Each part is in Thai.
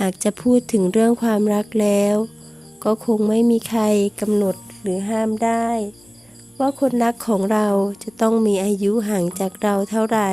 หากจะพูดถึงเรื่องความรักแล้ว ก็คงไม่มีใครกำหนดหรือห้ามได้ ว่าคนรักของเราจะต้องมีอายุห่างจากเราเท่าไหร่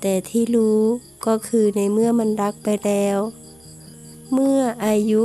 แต่ที่รู้ก็คือในเมื่อมันรักไปแล้ว เมื่ออายุ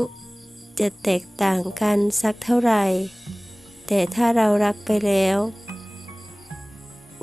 จะแตกต่างกันสักเท่าไหร่ แต่ถ้าเรารักไปแล้ว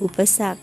อุปสรรค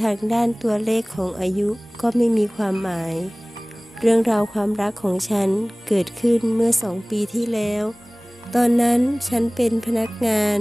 ทางด้านตัวเลขของอายุก็ไม่มีความหมาย เรื่องราวความรักของฉันเกิดขึ้นเมื่อสองปีที่แล้ว ตอนนั้นฉันเป็นพนักงาน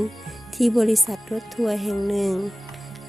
ที่บริษัทรถทัวร์แห่งหนึ่ง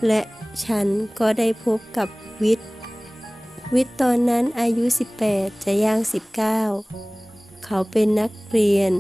และฉันก็ได้พบกับวิทย์ วิทย์ตอนนั้นอายุ 18 จะย่าง 19 เขาเป็นนักเรียน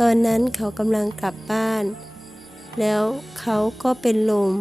ตอนนั้นเขากำลังกลับบ้าน แล้วเขาก็เป็นลม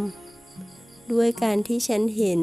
ด้วยการที่ฉันเห็น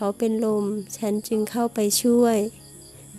เขาเป็นลม ฉันจึงเข้าไปช่วย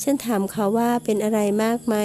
ฉันถามเขาว่าเป็นอะไรมากไหม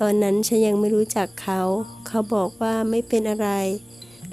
ตอนนั้นฉันยังไม่รู้จักเขา เขาบอกว่าไม่เป็นอะไร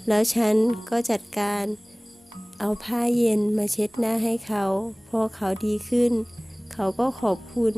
แล้วฉันก็จัดการ เอาผ้าเย็นมาเช็ดหน้าให้เขา พอเขาดีขึ้น เขาก็ขอบคุณ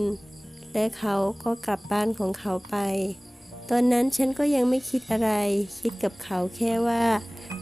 และเขาก็กลับบ้านของเขาไป ตอนนั้นฉันก็ยังไม่คิดอะไร คิดกับเขาแค่ว่า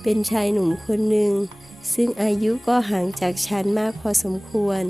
เป็นชายหนุ่มคนหนึ่ง ซึ่งอายุก็ห่างจากฉันมากพอสมควร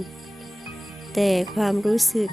แต่ความรู้สึก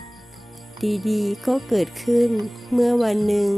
ดีๆ ก็เกิดขึ้นเมื่อวันหนึ่ง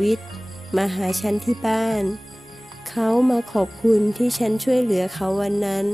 วิทย์มาหาฉันที่บ้าน เขามาขอบคุณที่ฉันช่วยเหลือเขาวันนั้น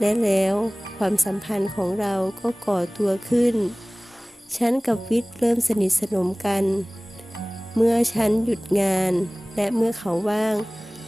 และแล้วความสัมพันธ์ของเราก็ก่อตัวขึ้น ฉันกับวิทย์เริ่มสนิทสนมกัน เมื่อฉันหยุดงาน และเมื่อเขาว่าง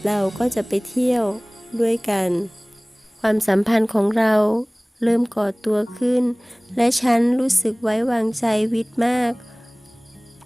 เราก็จะไปเที่ยวด้วยกัน ความสัมพันธ์ของเราเริ่มก่อตัวขึ้น และฉันรู้สึกไว้วางใจวิทย์มาก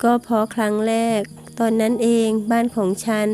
ก็เพราะครั้งแรก ตอนนั้นเองบ้านของฉัน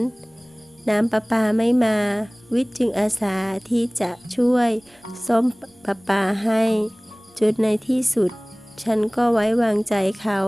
น้ำประปาไม่มา วิทย์จึงอาสาที่จะช่วยซ่อมประปาให้ จนในที่สุด ฉันก็ไว้วางใจเขา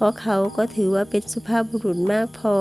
ราะเขาก็ถือว่าเป็นสุภาพบุรุษมากพอ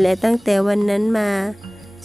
และตั้งแต่วันนั้นมา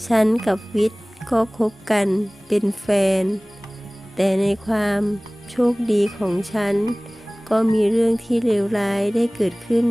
ฉันกับวิทย์ก็คบกันเป็นแฟน แต่ในความโชคดีของฉัน ก็มีเรื่องที่เลวร้ายได้เกิดขึ้น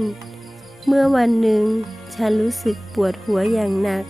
เมื่อวันหนึ่งฉันรู้สึกปวดหัวอย่างหนัก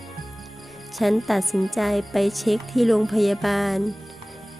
ฉันตัดสินใจไปเช็คที่โรงพยาบาล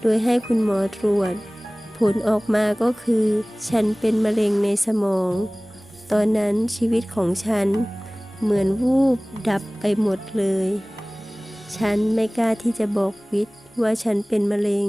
โดยให้คุณหมอตรวจ ผลออกมาก็คือ ฉันเป็นมะเร็งในสมอง ตอนนั้นชีวิตของฉัน เหมือนวูบดับไปหมดเลย ฉันไม่กล้าที่จะบอกวิทย์ว่าฉันเป็นมะเร็ง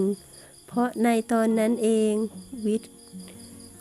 เพราะในตอนนั้นเองวิทย์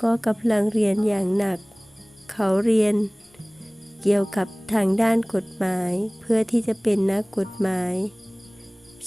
ก็กำลังเรียนอย่างหนัก เขาเรียนเกี่ยวกับทางด้านกฎหมายเพื่อที่จะเป็นนักกฎหมาย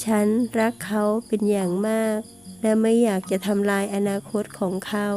ฉันรักเขาเป็นอย่างมาก และไม่อยากจะทำลายอนาคตของเขา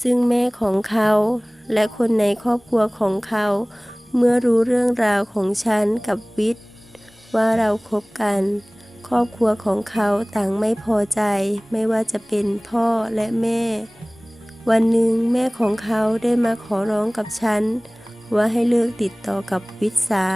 ซึ่งแม่ของเขาและคนในครอบครัวของเขา เมื่อรู้เรื่องราวของฉันกับวิทย์ว่าเราคบกัน ครอบครัวของเขาต่างไม่พอใจไม่ว่าจะเป็นพ่อและแม่ วันหนึ่งแม่ของเขาได้มาขอร้องกับฉัน ว่าให้เลิกติดต่อกับวิทย์สา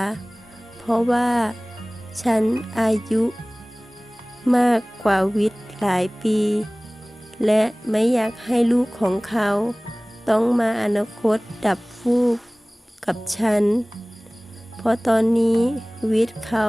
เพราะว่าฉันอายุ มากกว่าวิทย์หลายปี และไม่อยากให้ลูกของเขา ต้องมาอนาคตดับฟูกกับฉัน เพราะตอนนี้วิทย์เขา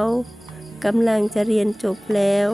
กำลังจะเรียนจบแล้ว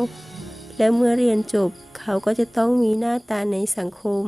และเมื่อเรียนจบเขาก็จะต้องมีหน้าตาในสังคม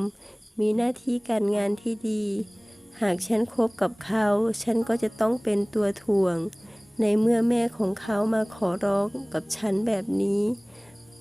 มีหน้าที่การงานที่ดี หากฉันคบกับเขา ฉันก็จะต้องเป็นตัวถ่วง ในเมื่อแม่ของเขามาขอร้องกับฉันแบบนี้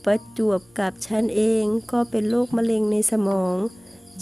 ประจวบกับฉันเองก็เป็นโรคมะเร็งในสมอง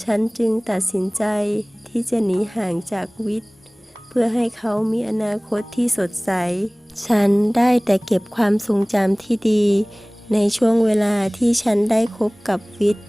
ฉันจึงตัดสินใจที่จะหนีห่างจากวิทย์ เพื่อให้เขามีอนาคตที่สดใส ฉันได้แต่เก็บความทรงจำที่ดี ในช่วงเวลาที่ฉันได้คบกับวิทย์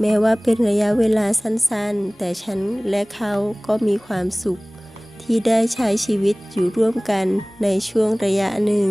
แม้ว่าเป็นระยะเวลาสั้นๆ แต่ฉันและเขาก็มีความสุข ที่ได้ใช้ชีวิตอยู่ร่วมกันในช่วงระยะหนึ่ง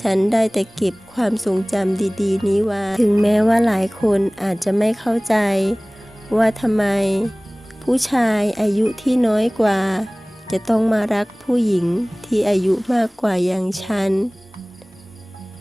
ฉันได้แต่เก็บความทรงจำดีๆ นี้ไว้ถึงแม้ว่าหลายคนอาจจะไม่เข้าใจ ว่าทำไม ผู้ชายอายุที่น้อยกว่า จะต้องมารักผู้หญิงที่อายุมากกว่าอย่างฉัน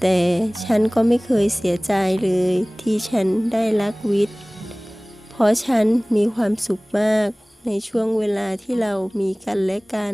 แต่ฉันก็ไม่เคยเสียใจเลยที่ฉันได้รักวิทย์เพราะฉันมีความสุขมากในช่วงเวลาที่เรามีกันและกัน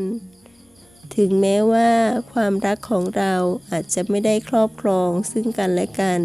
ถึงแม้ว่าความรักของเราอาจจะไม่ได้ครอบครองซึ่งกันและกัน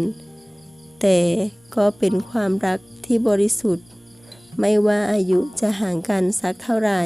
แต่ก็เป็นความรักที่บริสุทธิ์ ไม่ว่าอายุจะห่างกันสักเท่าไหร่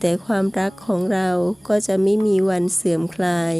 แต่ความรักของเราก็จะไม่มีวันเสื่อมคลาย